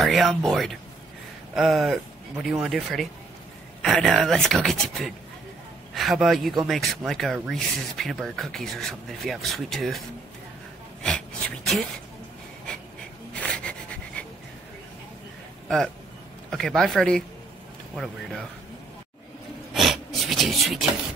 already on board. Uh, what do you want to do, Freddy? Uh, let's go get some food. How about you go make some like uh, Reese's peanut butter cookies or something if you have a sweet tooth. Sweet tooth? Uh, okay, bye, Freddy. What a weirdo. Sweet tooth, sweet tooth.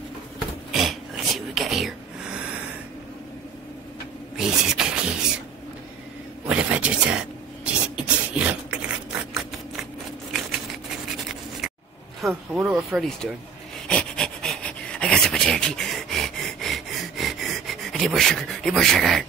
Let's see what we got here. Reese's cookies. What if I just, uh, just, it's, you know, Huh, I wonder what Freddy's doing. I got so much energy. I need more sugar, need more sugar.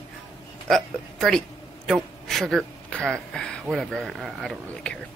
Uh, Freddy, don't sugar cry. Whatever, I, I don't really care.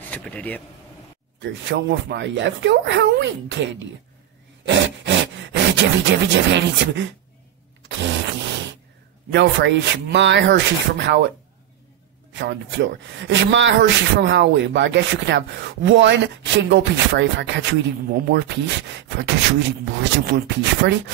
Stupid idiot. There's some of my leftover Halloween candy. Jeffy, Jeffy, Jeffy, I need some candy. No, Freddy, it's my Hershey's from Halloween. On the floor. It's my Hershey's from Halloween, but I guess you can have one single piece, Freddy. If I catch you eating one more piece, if I catch you eating more than one piece, Freddy,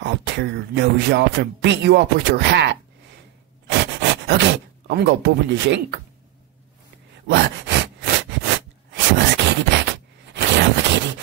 I'll tear your nose off and beat you up with your hat. Okay, I'm gonna poop in the sink. well, I smell the candy back. I get all the candy.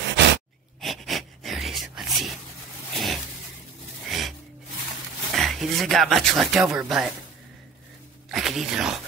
There it is. Let's see. He doesn't got much left over, but I can eat it all.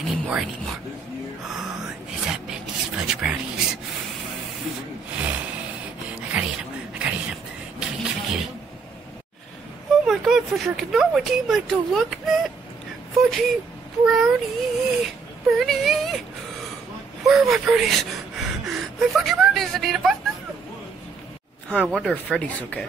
I need more, I need more. Is that Bendy's fudge brownies? I gotta eat them. I gotta eat them. Give me, give me, give me. Oh my god, Fudge, I cannot wait to eat my deluxe fudgy brownie. Bernie! Where are my brownies? My fudgy brownies, I need find them. I wonder if Freddy's okay.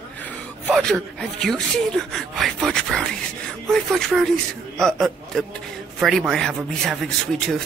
Fudger, have you seen my fudge brownies? My fudge brownies. Uh, uh, uh Freddy might have them. He's having a sweet tooth.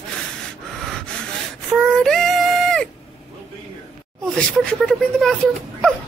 Freddy! Oh, this butcher better be in the bathroom. Oh.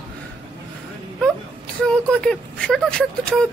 Nope, doesn't look like it. Should I go check the tub?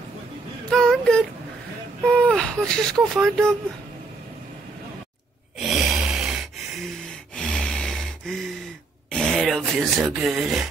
No, I'm good. Uh, let's just go find them. I don't feel so good.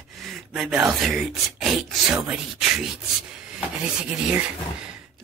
My mouth hurts. I ate so many treats. Anything in here?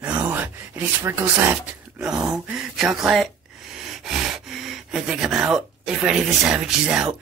No. Any sprinkles left? No. Chocolate? I think I'm out. If any of the Savage is out.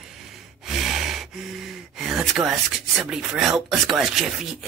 Let's go ask somebody for help. Let's go ask Jeffy.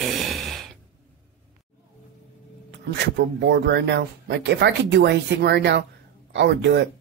I'm super bored right now. Like, if I could do anything right now, I would do it.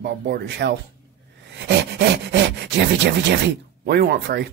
But I'm bored as hell. Jeffy, Jeffy, Jeffy. What do you want, Freddy?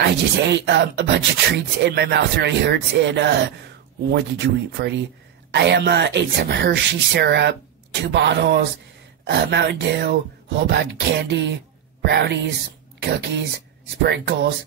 I just ate um, a bunch of treats and my mouth really hurts. And uh, What did you eat, Freddy? I um uh, ate some Hershey syrup, two bottles, uh, Mountain Dew, whole bag of candy, brownies, cookies, sprinkles,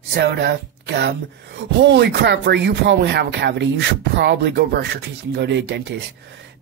soda, gum. Holy crap, Freddy, you probably have a cavity. You should probably go brush your teeth and go to the dentist.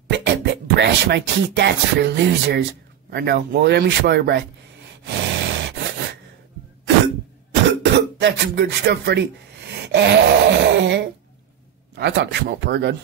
B- brush my teeth. That's for losers. I know. Well, let me smell your breath. That's some good stuff, Freddy. I thought it smelled pretty good.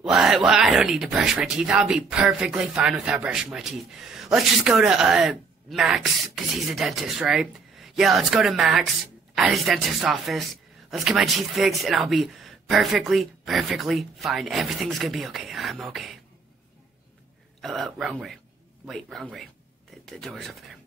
What? Well, I don't need to brush my teeth. I'll be perfectly fine without brushing my teeth. Let's just go to uh Max because he's a dentist, right? Yeah, let's go to Max at his dentist office. Let's get my teeth fixed, and I'll be perfectly, perfectly fine. Everything's gonna be okay. I'm okay. Oh, uh, wrong way. Wait, wrong way. The, the door's over there.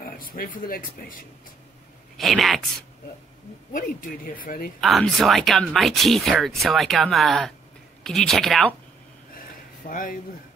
Uh, just wait for the next patient. Hey, Max. What are you doing here, Freddy? Um, so like, um, my teeth hurt. So like, um, uh, can you check it out? Fine.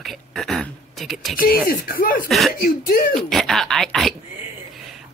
Okay. take it. Take it. Jesus Christ, what did you do? Uh, I, I,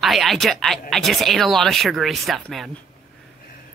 I, I, ju- I, I just ate a lot of sugary stuff, man.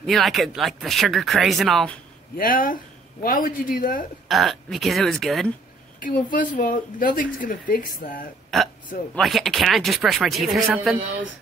You know, like a, like the sugar craze and all. Yeah? Why would you do that? Uh, because it was good. Okay, well, first of all, nothing's gonna fix that. Uh, So, Why can, can I just brush my teeth or Ever heard of something?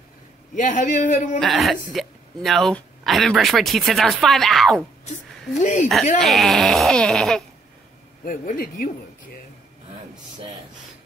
Yeah, have you ever heard of one of Uh, d- no, I haven't brushed my teeth since I was five. Ow! Just leave, get out. Wait, when did you work here? I'm Seth.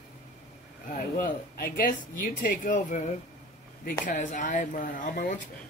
Alright, well, I guess you take over because I'm uh, on my lunch break.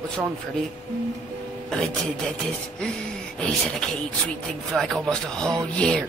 What's wrong, Freddy? I went to the dentist, and he said I can't eat sweet things for like almost a whole year.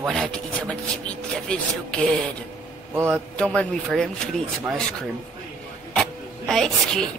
Why'd I have to eat so much sweet stuff? It's so good. Well, uh, don't mind me, Freddy. I'm just gonna eat some ice cream. Ice cream.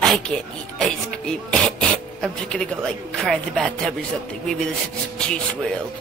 I can't eat ice cream. I'm just gonna go like cry in the bathtub or something. Maybe listen to some Juice WRLD.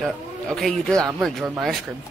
Uh, okay, you do that. I'm gonna enjoy my ice cream.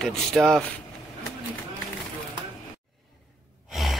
Good stuff.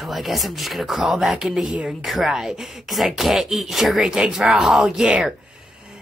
Well, I guess I'm just gonna crawl back into here and cry, cause I can't eat sugary things for a whole year.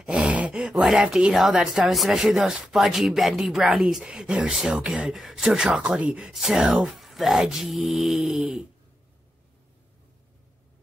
Eh, Why'd I have to eat all that stuff, especially those fudgy bendy brownies? They were so good, so chocolatey, so fudgy.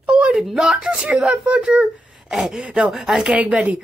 Oh, I did not just hear that, Fudger. Eh, no, I was getting bendy.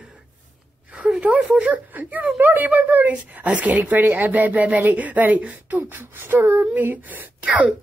You're gonna die, Fudger. You do not eat my brownies. I was getting Freddy and Ben, Ben, Benny, Benny. Don't you stutter at me.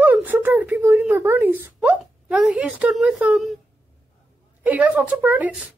Oh, I'm so tired of people eating my brownies. Well, now that he's done with, um... Hey, you guys want some brownies?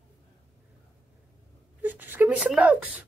Just, just give me some nugs.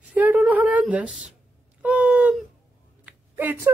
See, I don't know how to end this. Um... Pizza?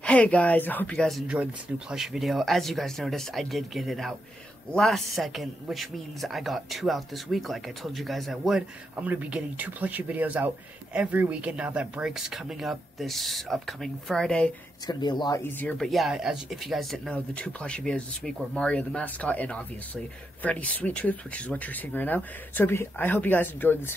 Hey guys, I hope you guys enjoyed this new plush video. As you guys noticed, I did get it out last second, which means I got two out this week, like I told you guys I would. I'm going to be getting two plushie videos out every week, and now that break's coming up this upcoming Friday, it's going to be a lot easier. But yeah, as if you guys didn't know, the two plushie videos this week were Mario the mascot and obviously Freddy Sweet Tooth, which is what you're seeing right now. So I hope you guys enjoyed this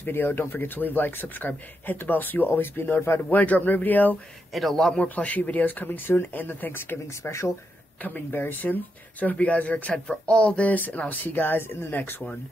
video. Don't forget to leave like, subscribe, hit the bell so you'll always be notified when I drop new video, and a lot more plushie videos coming soon, and the Thanksgiving special coming very soon. So I hope you guys are excited for all this, and I'll see you guys in the next one.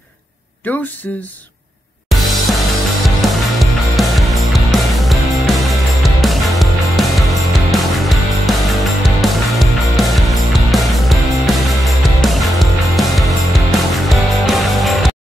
Deuces!